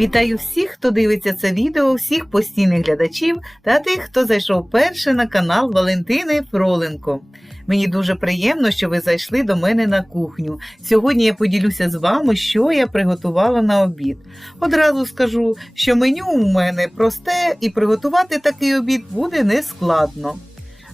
Вітаю всіх, хто дивиться це відео, всіх постійних глядачів та тих, хто зайшов перше на канал Валентини Фроленко. Мені дуже приємно, що ви зайшли до мене на кухню. Сьогодні я поділюся з вами, що я приготувала на обід. Одразу скажу, що меню у мене просте і приготувати такий обід буде нескладно.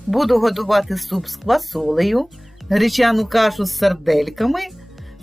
Буду готувати суп з квасолею, гречану кашу з сардельками,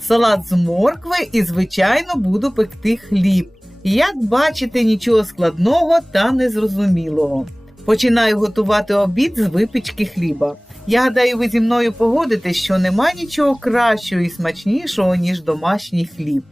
салат з моркви і, звичайно, буду пекти хліб. Як бачите, нічого складного та незрозумілого. Починаю готувати обід з випічки хліба. Я гадаю, ви зі мною погодитесь, що нема нічого кращого і смачнішого, ніж домашній хліб.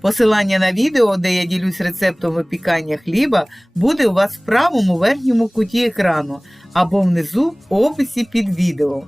Посилання на відео, де я ділюсь рецептом випікання хліба, буде у вас в правому верхньому куті екрану або внизу в описі під відео.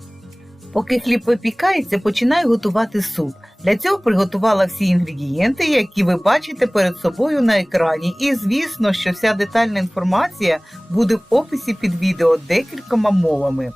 Поки хліб випікається, починаю готувати суп. Для цього приготувала всі інгредієнти, які ви бачите перед собою на екрані. І звісно, що вся детальна інформація буде в описі під відео декількома мовами.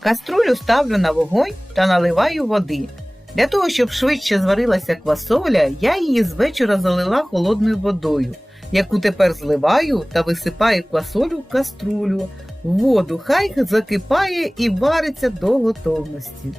Каструлю ставлю на вогонь та наливаю води. Для того, щоб швидше зварилася квасоля, я її з вечора залила холодною водою, яку тепер зливаю та висипаю квасолю в каструлю. Воду хай закипає і вариться до готовності.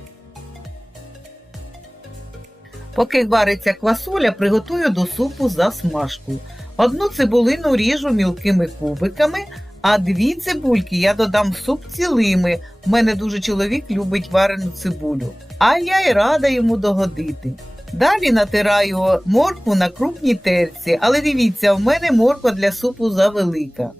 Поки вариться квасоля, приготую до супу засмажку. Одну цибулину ріжу мілкими кубиками, а дві цибульки я додам в суп цілими. У мене дуже чоловік любить варену цибулю, а я й рада йому догодити. Далі натираю моркву на крупній терці, але дивіться, в мене морква для супу завелика.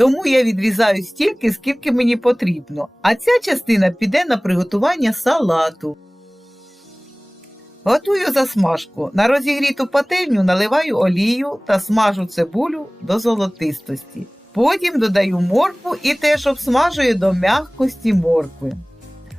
Тому я відрізаю стільки, скільки мені потрібно, а ця частина піде на приготування салату. Готую засмажку. На розігріту пательню наливаю олію та смажу цибулю до золотистості. Потім додаю моркву і теж обсмажую до м'якості моркви.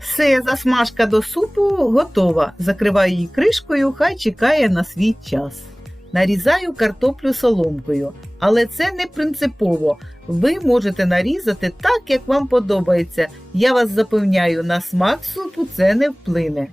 Все, засмажка до супу готова. Закриваю її кришкою, хай чекає на свій час. Нарізаю картоплю соломкою, але це не принципово. Ви можете нарізати так, як вам подобається. Я вас запевняю, на смак супу це не вплине.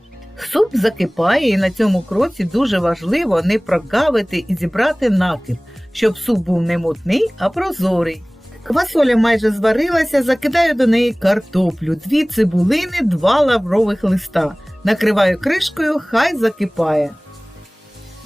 Суп закипає, і на цьому кроці дуже важливо не прогавити і зібрати накип, щоб суп був не мутний, а прозорий. Квасоля майже зварилася, закидаю до неї картоплю, дві цибулини, два лаврових листа. Накриваю кришкою, хай закипає.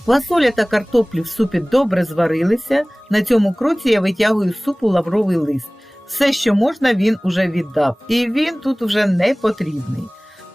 Квасоля та картоплі в супі добре зварилися. На цьому кроці я витягую з супу лавровий лист. Все, що можна, він уже віддав, і він тут вже не потрібний.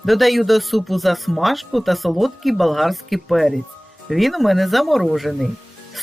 Додаю до супу засмажку та солодкий болгарський перець. Він у мене заморожений.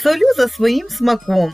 Солю за своїм смаком.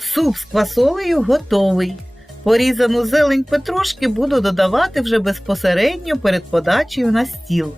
Суп з квасолею готовий. Порізану зелень петрушки буду додавати вже безпосередньо перед подачею на стіл.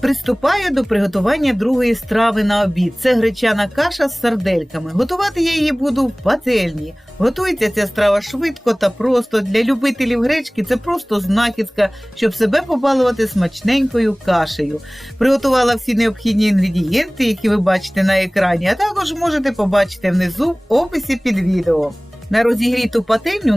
Приступаю до приготування другої страви на обід. Це гречана каша з сардельками. Готувати я її буду в пательні. Готується ця страва швидко та просто. Для любителів гречки це просто знахідка, щоб себе побалувати смачненькою кашею. Приготувала всі необхідні інгредієнти, які ви бачите на екрані, а також можете побачити внизу в описі під відео. На розігріту пательню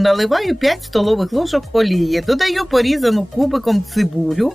наливаю 5 столових ложок олії, додаю порізану кубиком цибулю,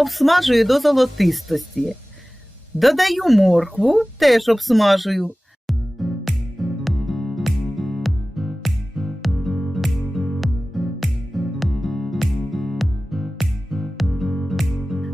обсмажую до золотистості. Додаю моркву, теж обсмажую.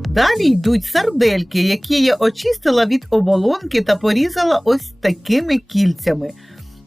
Далі йдуть сардельки, які я очистила від оболонки та порізала ось такими кільцями.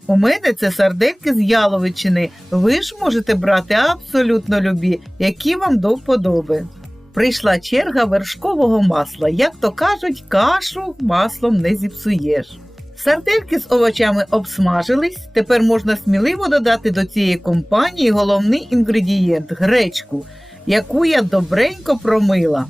У мене це сардельки з яловичини. Ви ж можете брати абсолютно любі, які вам до вподоби. Прийшла черга вершкового масла. Як то кажуть, кашу маслом не зіпсуєш. Сардельки з овочами обсмажились. Тепер можна сміливо додати до цієї компанії головний інгредієнт гречку, яку я добренько промила.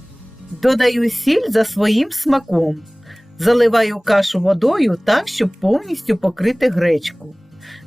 Додаю сіль за своїм смаком. Заливаю кашу водою так, щоб повністю покрити гречку.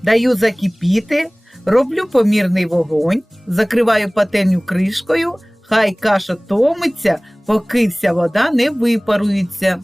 Даю закипіти, роблю помірний вогонь, закриваю пательню кришкою, хай каша томиться, поки вся вода не випарується.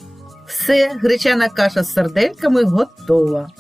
Все, гречана каша з сардельками готова.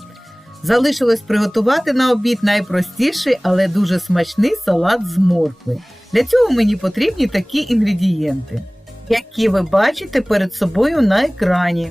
Залишилось приготувати на обід найпростіший, але дуже смачний салат з моркви. Для цього мені потрібні такі інгредієнти, які ви бачите перед собою на екрані.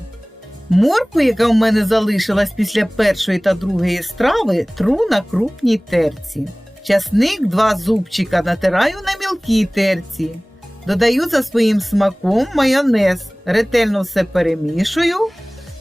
Моркву, яка в мене залишилась після першої та другої страви, тру на крупній терці. Часник два зубчика натираю на мілкій терці. Додаю за своїм смаком майонез, ретельно все перемішую.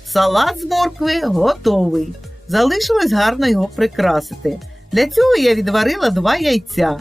Салат з моркви готовий. Залишилось гарно його прикрасити. Для цього я відварила два яйця.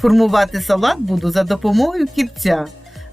Формувати салат буду за допомогою кільця.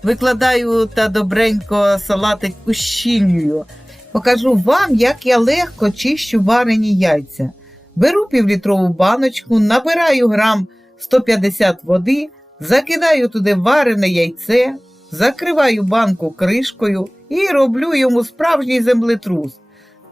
Викладаю та добренько салатик ущільнюю. Покажу вам, як я легко чищу варені яйця. Беру півлітрову баночку, набираю грам 150 води, закидаю туди варене яйце, закриваю банку кришкою і роблю йому справжній землетрус.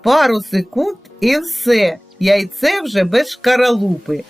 Пару секунд і все. Яйце вже без шкаралупи.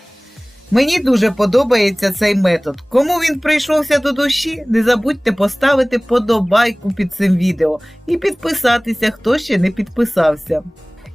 Мені дуже подобається цей метод. Кому він прийшовся до душі, не забудьте поставити подобайку під цим відео і підписатися, хто ще не підписався.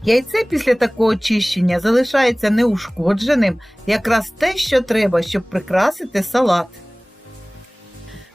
Яйце після такого очищення залишається неушкодженим, якраз те, що треба, щоб прикрасити салат.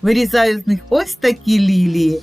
Вирізаю з них ось такі лілії.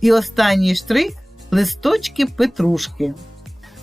І останній штрих листочки петрушки.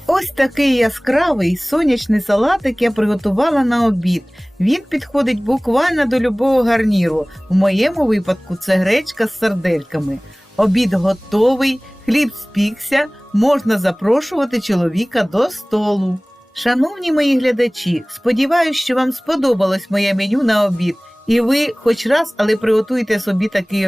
Ось такий яскравий сонячний салатик я приготувала на обід. Він підходить буквально до любого гарніру. В моєму випадку це гречка з сардельками. Обід готовий, хліб спікся, можна запрошувати чоловіка до столу. Шановні мої глядачі, сподіваюся, що вам сподобалось моє меню на обід, і ви хоч раз, але приготуйте собі такий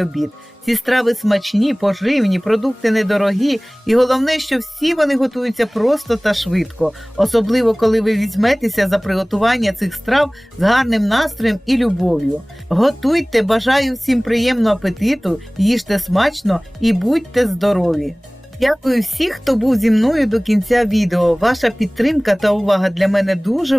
обід. Ці страви смачні, поживні, продукти недорогі, і головне, що всі вони готуються просто та швидко, особливо коли ви візьметеся за приготування цих страв з гарним настроєм і любов'ю. Готуйте, бажаю всім приємного апетиту, їжте смачно і будьте здорові! Дякую всіх, хто був зі мною до кінця відео. Ваша підтримка та увага для мене дуже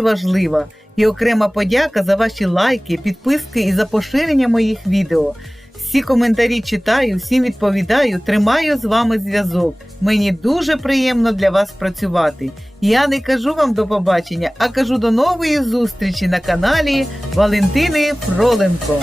важлива. І окрема подяка за ваші лайки, підписки і за поширення моїх відео. Всі коментарі читаю, всім відповідаю, тримаю з вами зв'язок. Мені дуже приємно для вас працювати. Я не кажу вам до побачення, а кажу до нової зустрічі на каналі Валентини Фроленко.